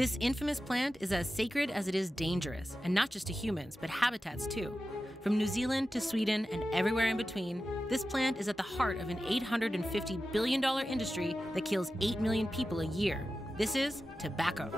This infamous plant is as sacred as it is dangerous, and not just to humans, but habitats too. From New Zealand to Sweden and everywhere in between, this plant is at the heart of an $850 billion industry that kills 8 million people a year. This is tobacco.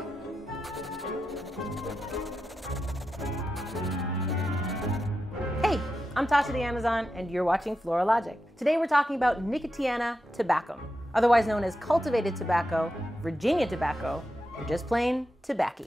Hey, I'm Tasha the Amazon, and you're watching Floralogic. Today we're talking about Nicotiana tabacum, otherwise known as cultivated tobacco, Virginia tobacco, or just plain tobacco.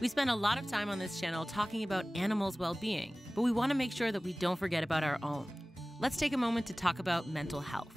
We spend a lot of time on this channel talking about animals' well being, but we want to make sure that we don't forget about our own. Let's take a moment to talk about mental health.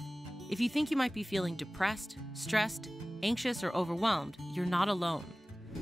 If you think you might be feeling depressed, stressed, anxious, or overwhelmed, you're not alone.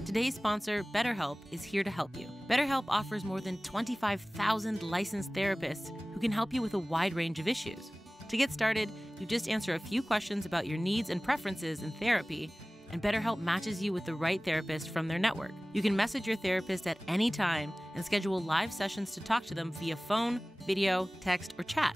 Today's sponsor, BetterHelp, is here to help you. BetterHelp offers more than 25,000 licensed therapists who can help you with a wide range of issues. To get started, you just answer a few questions about your needs and preferences in therapy, and BetterHelp matches you with the right therapist from their network. You can message your therapist at any time and schedule live sessions to talk to them via phone, video, text, or chat.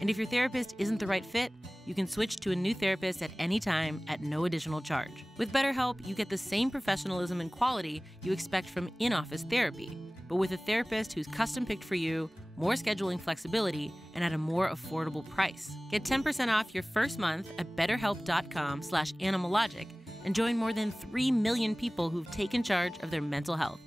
And if your therapist isn't the right fit, you can switch to a new therapist at any time at no additional charge. With BetterHelp, you get the same professionalism and quality you expect from in office therapy, but with a therapist who's custom picked for you, more scheduling flexibility, and at a more affordable price. Get 10% off your first month at betterhelp.com slash animalogic and join more than 3 million people who've taken charge of their mental health.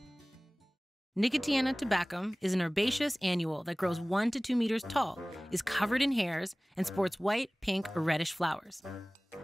Nicotiana tabacum is an herbaceous annual that grows 1 to 2 meters tall, is covered in hairs, and sports white, pink, or reddish flowers.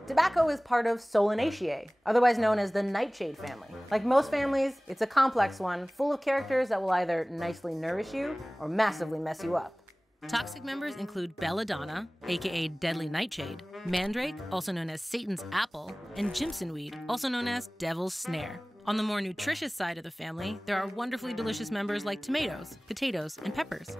Tobacco is part of Solanaceae, otherwise known as the nightshade family. Like most families, it's a complex one full of characters that will either nicely nourish you or massively mess you up. Toxic members include belladonna, aka deadly nightshade, mandrake, also known as Satan's apple, and Jimson weed, also known as devil's snare. On the more nutritious side of the family, there are wonderfully delicious members like tomatoes, potatoes, and peppers.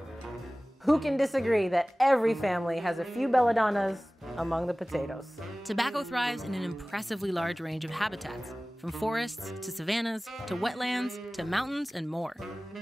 Who can disagree that every family has a few belladonnas among the potatoes? Tobacco thrives in an impressively large range of habitats, from forests to savannas to wetlands to mountains and more.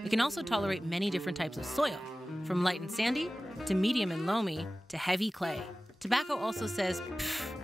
It can also tolerate many different types of soil, from light and sandy to medium and loamy to heavy clay. Tobacco also says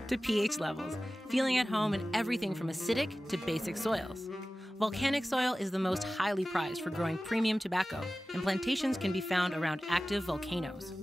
to pH levels, feeling at home in everything from acidic to basic soils. Volcanic soil is the most highly prized for growing premium tobacco, and plantations can be found around active volcanoes.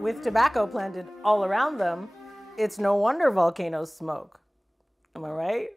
With tobacco planted all around them, it's no wonder volcanoes smoke. Am I right?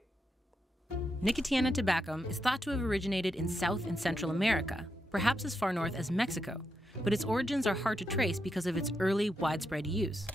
Nicotiana tabacum is thought to have originated in South and Central America, perhaps as far north as Mexico, but its origins are hard to trace because of its early widespread use.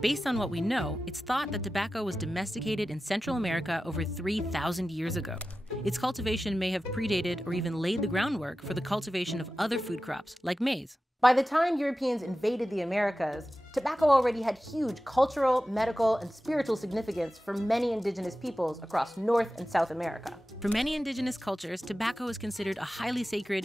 Based on what we know, it's thought that tobacco was domesticated in Central America over 3,000 years ago. Its cultivation may have predated or even laid the groundwork for the cultivation of other food crops, like maize. By the time Europeans invaded the Americas, tobacco already had huge cultural, medical, and spiritual significance for many indigenous peoples across North and South America. For many indigenous cultures, tobacco is considered a highly sacred,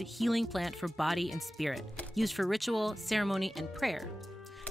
healing plant for body and spirit, used for ritual, ceremony, and prayer.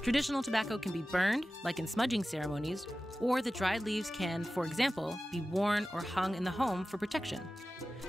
Traditional tobacco can be burned, like in smudging ceremonies, or the dried leaves can, for example, be worn or hung in the home for protection.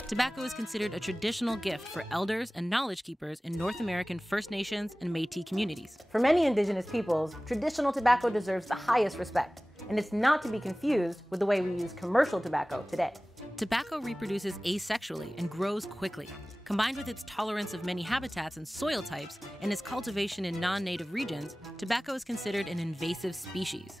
Tobacco is considered a traditional gift for elders and knowledge keepers in North American First Nations and Metis communities. For many indigenous peoples, traditional tobacco deserves the highest respect, and it's not to be confused with the way we use commercial tobacco today. Tobacco reproduces asexually and grows quickly. Combined with its tolerance of many habitats and soil types and its cultivation in non native regions, tobacco is considered an invasive species.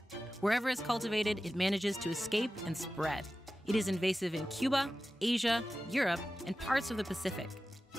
Wherever it's cultivated, it manages to escape and spread. It is invasive in Cuba, Asia, Europe, and parts of the Pacific.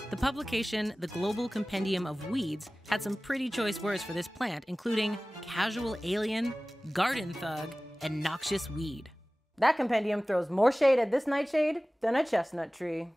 The publication, The Global Compendium of Weeds, had some pretty choice words for this plant, including casual alien, garden thug, and noxious weed. That compendium throws more shade at this nightshade than a chestnut tree.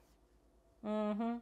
Mm-hmm.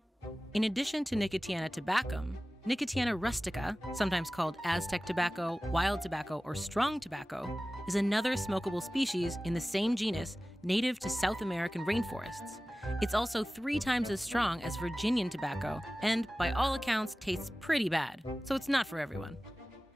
In addition to Nicotiana tabacum, Nicotiana rustica, sometimes called Aztec tobacco, wild tobacco, or strong tobacco, is another smokable species in the same genus native to South American rainforests. It's also three times as strong as Virginian tobacco and, by all accounts, tastes pretty bad, so it's not for everyone.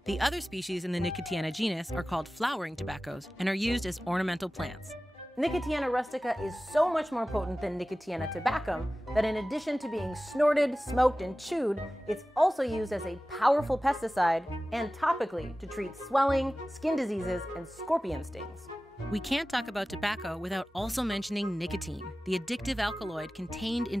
The other species in the Nicotiana genus are called flowering tobaccos and are used as ornamental plants. Nicotiana rustica is so much more potent than Nicotiana tabacum that in addition to being snorted, smoked, and chewed, it's also used as a powerful pesticide and topically to treat swelling, skin diseases, and scorpion stings. We can't talk about tobacco without also mentioning nicotine, the addictive alkaloid contained in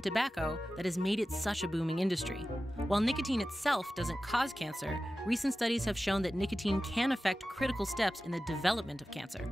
tobacco that has made it such a booming industry. While nicotine itself doesn't cause cancer, recent studies have shown that nicotine can affect critical steps in the development of cancer.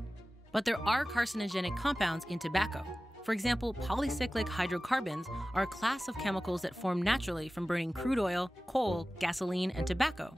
But there are carcinogenic compounds in tobacco. For example, polycyclic hydrocarbons are a class of chemicals that form naturally from burning crude oil, coal, gasoline, and tobacco.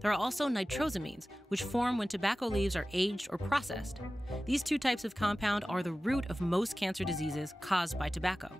There are also nitrosamines, which form when tobacco leaves are aged or processed. These two types of compound are the root of most cancer diseases caused by tobacco.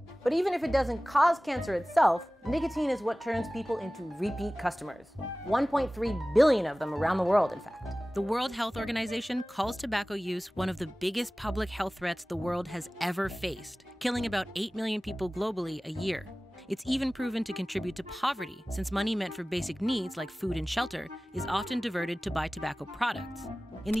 But even if it doesn't cause cancer itself, nicotine is what turns people into repeat customers. 1.3 billion of them around the world, in fact. The World Health Organization calls tobacco use one of the biggest public health threats the world has ever faced, killing about 8 million people globally a year. It's even proven to contribute to poverty, since money meant for basic needs like food and shelter is often diverted to buy tobacco products. In the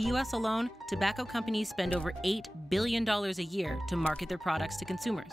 US alone, tobacco companies spend over $8 billion a year to market their products to consumers.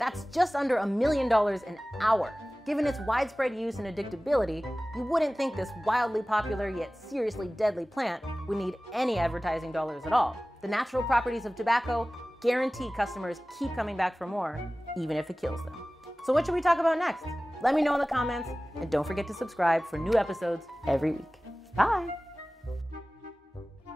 That's just under a million dollars an hour. Given its widespread use and addictability, you wouldn't think this wildly popular yet seriously deadly plant would need any advertising dollars at all. The natural properties of tobacco guarantee customers keep coming back for more, even if it kills them. So, what should we talk about next? Let me know in the comments, and don't forget to subscribe for new episodes every week. Bye!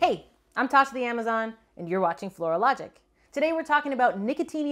Hey, I'm Tasha the Amazon, and you're watching Floralogic. Today we're talking about nicotine.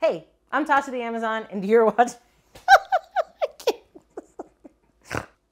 Hey, I'm Tasha the Amazon, and you're watching.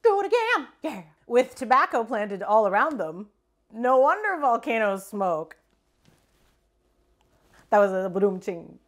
Do it again! Yeah! With tobacco planted all around them, no wonder volcanoes smoke. That was a boom ching.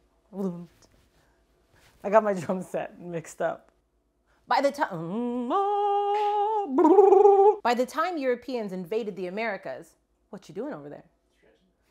I got my drum set mixed up. By the time by the time Europeans invaded the Americas, what you doing over there?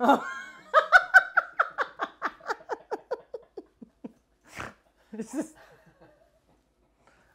Oh.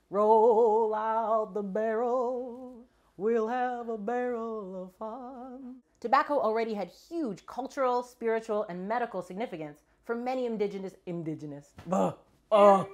Roll out the barrel, we'll have a barrel of fun. Tobacco already had huge cultural, spiritual, and medical significance for many indigenous indigenous. Uh, uh.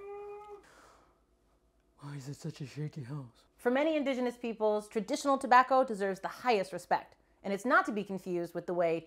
Why is it such a shaky house? For many indigenous peoples, traditional tobacco deserves the highest respect, and it's not to be confused with the way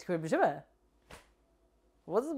What's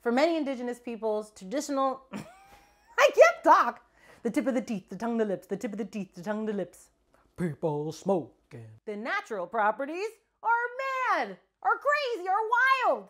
For many indigenous peoples, traditional I can't talk. The tip of the teeth, the tongue, the lips, the tip of the teeth, the tongue, the lips. People smoking. The natural properties are mad, or crazy, or wild.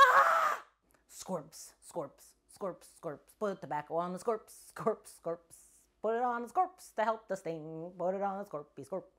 Ah! Scorps, scorps, scorps, scorps. Put tobacco on the scorps, scorps, scorps. Put it on the scorps to help the sting. Put it on the scorpy, scorp, scorp.